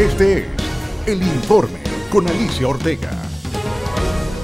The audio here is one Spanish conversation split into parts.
Este es El Informe con Alicia Ortega.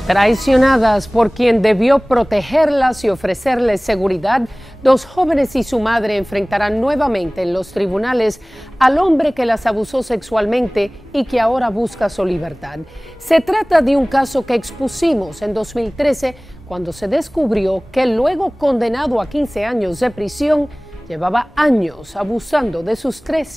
Traicionadas por quien debió protegerlas y ofrecerles seguridad, dos jóvenes y su madre enfrentarán nuevamente en los tribunales al hombre que las abusó sexualmente y que ahora busca su libertad. Se trata de un caso que expusimos en 2013 cuando se descubrió que luego condenado a 15 años de prisión llevaba años abusando de sus tres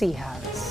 hijas.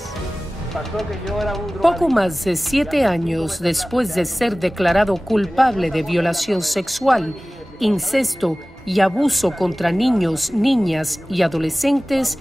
Poco más de siete años después de ser declarado culpable de violación sexual, incesto y abuso contra niños, niñas y adolescentes,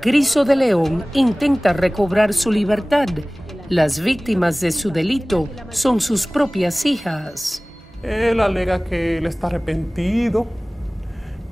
Criso de León intenta recobrar su libertad. Las víctimas de su delito son sus propias hijas. Él alega que él está arrepentido,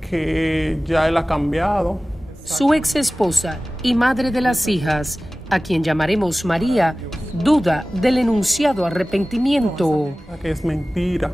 que ya él ha cambiado. Su ex esposa y madre de las hijas a quien llamaremos María, duda del enunciado arrepentimiento. Que es mentira,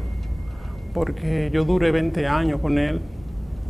porque yo duré 20 años con él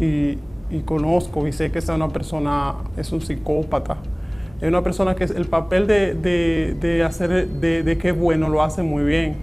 y, conozco y sé que es una persona, es un psicópata. Es una persona que el papel de, hacer, de, de qué bueno lo hace muy bien.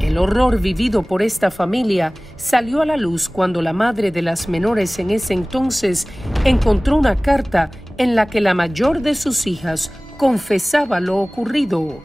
El horror vivido por esta familia salió a la luz cuando la madre de las menores en ese entonces encontró una carta en la que la mayor de sus hijas confesaba lo ocurrido.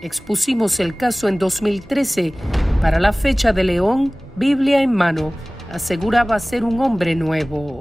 Expusimos el caso en 2013. Para la fecha de León, Biblia en mano, aseguraba ser un hombre nuevo.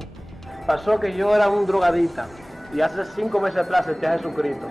Pasó que yo era un drogadita y hace cinco meses atrás acepté a Jesucristo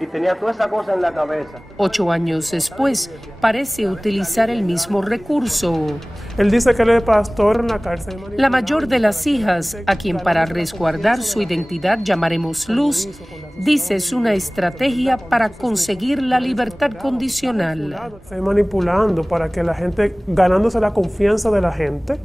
y tenía toda esa cosa en la cabeza. Ocho años después, parece utilizar el mismo recurso. Él dice que él es pastor en la cárcel. La mayor de las hijas, a quien para resguardar su identidad llamaremos Luz, dice es una estrategia para conseguir la libertad condicional. Estoy manipulando para que la gente, ganándose la confianza de la gente,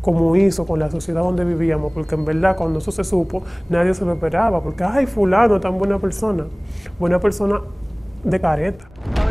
como hizo con la sociedad donde vivíamos, porque en verdad cuando eso se supo, nadie se lo esperaba, porque, ay, fulano, tan buena persona, buena persona de careta.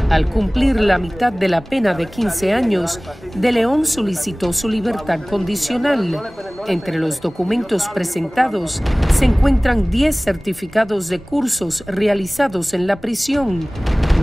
Al cumplir la mitad de la pena de 15 años, De León solicitó su libertad condicional. Entre los documentos presentados se encuentran 10 certificados de cursos realizados en la prisión,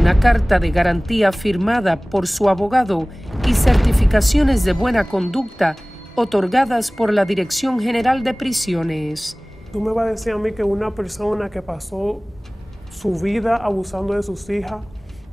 una carta de garantía firmada por su abogado y certificaciones de buena conducta otorgadas por la Dirección General de Prisiones. Tú me vas a decir a mí que una persona que pasó su vida abusando de sus hijas,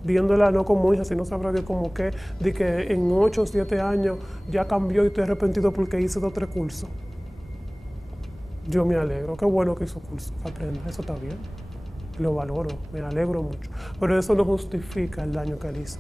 viéndola no como hija, sino sabrá que como que, de que en 8 o 7 años ya cambió y estoy arrepentido porque hice dos tres cursos. Yo me alegro, qué bueno que hizo curso, aprenda, eso está bien, lo valoro, me alegro mucho, pero eso no justifica el daño que él hizo.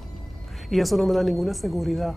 Y eso no me da ninguna seguridad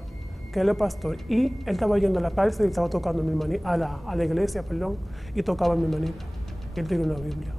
que él es pastor, y él estaba yendo a la cárcel y estaba tocando mi manita, a la, a la iglesia, perdón, y tocaba mi manita. Y él tiene una Biblia.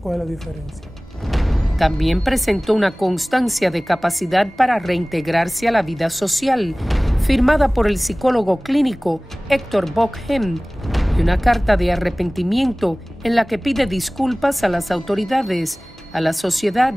¿Cuál es la diferencia? También presentó una constancia de capacidad para reintegrarse a la vida social, firmada por el psicólogo clínico Héctor Bockhem, y una carta de arrepentimiento en la que pide disculpas a las autoridades, a la sociedad,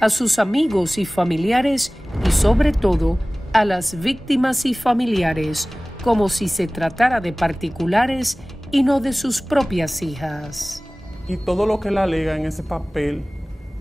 a sus amigos y familiares y sobre todo a las víctimas y familiares, como si se tratara de particulares y no de sus propias hijas. Y todo lo que él alega en ese papel,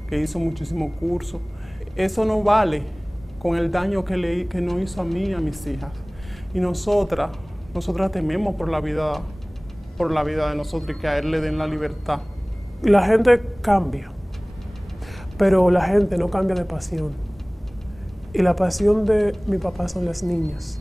que hizo muchísimo curso, eso no vale con el daño que, le, que nos hizo a mí y a mis hijas. Y nosotras, nosotras tememos por la vida, por la vida de nosotros y que a él le den la libertad. La gente cambia pero la gente no cambia de pasión. Y la pasión de mi papá son las niñas.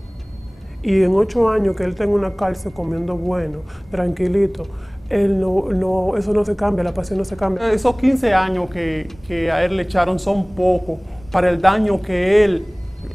Y en ocho años que él tenga una cárcel comiendo bueno, tranquilito, él no, no, eso no se cambia, la pasión no se cambia. Esos 15 años que, que a él le echaron son pocos para el daño que él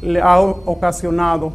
le ha ocasionado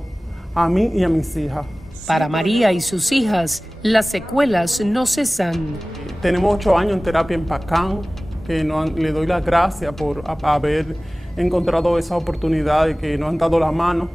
a mí y a mis hijas. Para María y sus hijas, las secuelas no cesan. Tenemos ocho años en terapia en Pacán, que no le doy las gracias por haber encontrado esa oportunidad y que nos han dado la mano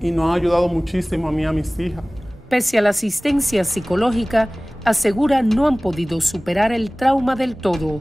y nos han ayudado muchísimo a mí y a mis hijas. Pese a la asistencia psicológica, asegura no han podido superar el trauma del todo.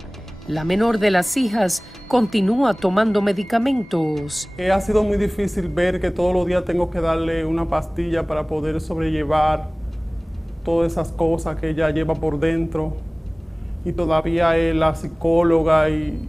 La menor de las hijas continúa tomando medicamentos. Eh, ha sido muy difícil ver que todos los días tengo que darle una pastilla para poder sobrellevar todas esas cosas que ella lleva por dentro y todavía la psicóloga y,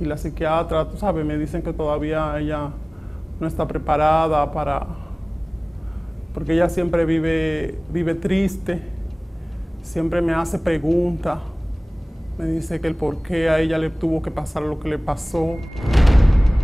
y la psiquiatra, tú sabes, me dicen que todavía ella no está preparada para, porque ella siempre vive, vive triste, siempre me hace preguntas, me dice que el por qué a ella le tuvo que pasar lo que le pasó.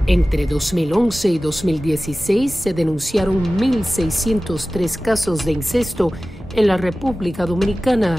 Entre 2011 y 2016 se denunciaron 1.603 casos de incesto en la República Dominicana.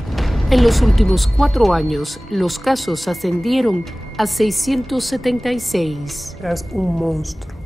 En los últimos cuatro años, los casos ascendieron a 676. Es un monstruo.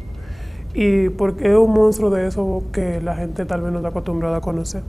¿Y por qué es un monstruo de eso que la gente tal vez no está acostumbrada a conocer?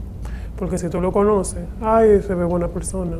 Porque si tú lo conoces, ay, se ve buena persona.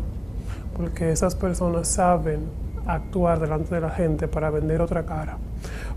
Porque esas personas saben actuar delante de la gente para vender otra cara.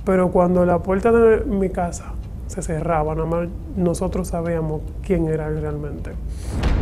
Pero cuando la puerta de mi casa se cerraba, nada más nosotros sabíamos quién era él realmente.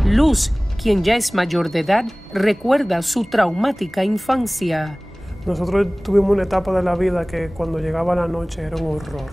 Luz, quien ya es mayor de edad, recuerda su traumática infancia. Nosotros tuvimos una etapa de la vida que cuando llegaba la noche era un horror.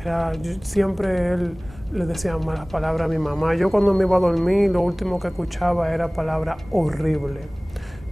Era, siempre él le decía malas palabras a mi mamá. Yo cuando me iba a dormir, lo último que escuchaba era palabra horrible.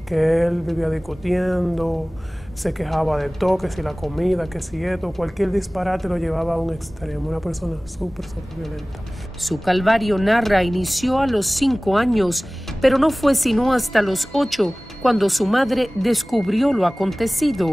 Que él vivía discutiendo, se quejaba de todo, que si la comida, que si esto, cualquier disparate lo llevaba a un extremo, una persona súper, súper violenta. Su calvario narra inició a los cinco años, pero no fue sino hasta los ocho cuando su madre descubrió lo acontecido.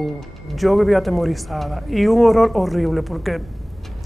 Yo vivía atemorizada y un horror horrible porque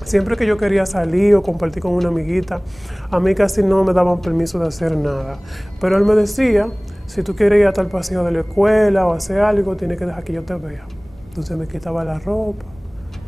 siempre que yo quería salir o compartir con una amiguita, a mí casi no me daban permiso de hacer nada. Pero él me decía, si tú quieres ir a tal paseo de la escuela o hacer algo, tienes que dejar que yo te vea. Entonces me quitaba la ropa,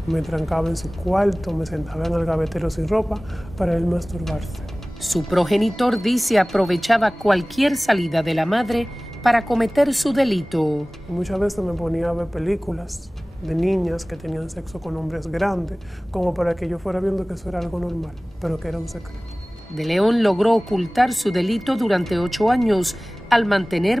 me trancaba en su cuarto, me sentaba en el gavetero sin ropa para él masturbarse. Su progenitor dice aprovechaba cualquier salida de la madre para cometer su delito. Muchas veces me ponía a ver películas de niñas que tenían sexo con hombres grandes, como para que yo fuera viendo que eso era algo normal, pero que era un secreto. De León logró ocultar su delito durante ocho años al mantener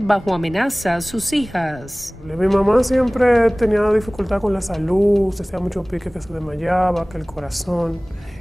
bajo amenaza a sus hijas. Mi mamá siempre tenía dificultad con la salud, se hacía mucho pique que se desmayaba, que el corazón.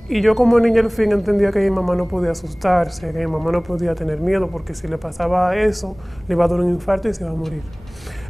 Y yo como niña al fin entendía que mi mamá no podía asustarse, que mi mamá no podía tener miedo, porque si le pasaba eso, le iba a dar un infarto y se iba a morir.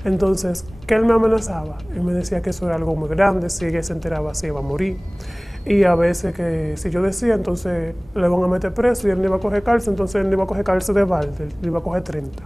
Entonces, ¿qué él me amenazaba? Él me decía que eso era algo muy grande, si ella se enteraba se iba a morir. Y a veces que si yo decía, entonces le van a meter preso y él no iba a coger cárcel, entonces él no iba a coger cárcel de balde, él iba a coger 30.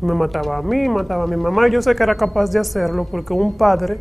Me mataba a mí, mataba a mi mamá. Yo sé que era capaz de hacerlo porque un padre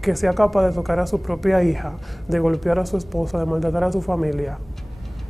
que sea capaz de tocar a su propia hija, de golpear a su esposa, de maltratar a su familia,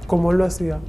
como él lo hacía,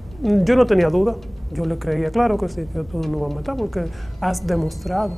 yo no tenía duda. Yo le creía, claro que sí, que tú no vas a matar porque has demostrado,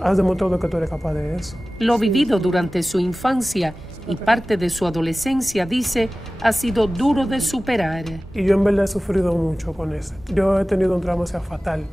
has demostrado que tú eres capaz de eso. Lo vivido durante su infancia y parte de su adolescencia, dice, ha sido duro de superar. Y yo en verdad he sufrido mucho con eso. Yo he tenido un trauma fatal.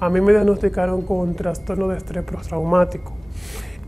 A mí me diagnosticaron con trastorno de estrés postraumático.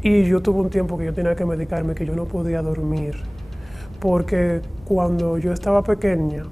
Y yo tuve un tiempo que yo tenía que medicarme, que yo no podía dormir. Porque cuando yo estaba pequeña,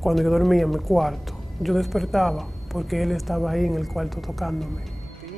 cuando yo dormía en mi cuarto, yo despertaba porque él estaba ahí en el cuarto tocándome.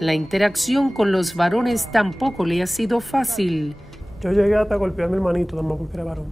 La interacción con los varones tampoco le ha sido fácil. Yo llegué hasta golpear a mi hermanito, más porque era varón.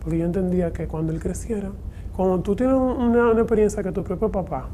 Porque yo entendía que cuando él creciera, cuando tú tienes una, una experiencia que tu propio papá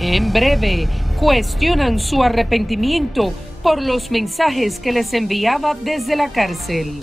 En breve, cuestionan su arrepentimiento por los mensajes que les enviaba desde la cárcel.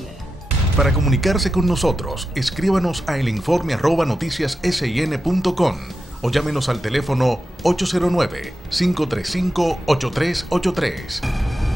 Para comunicarse con nosotros, escríbanos a elinforme@noticiassin.com o llámenos al teléfono 809-535-8383.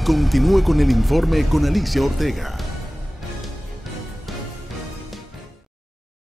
Continúe con el informe con Alicia Ortega.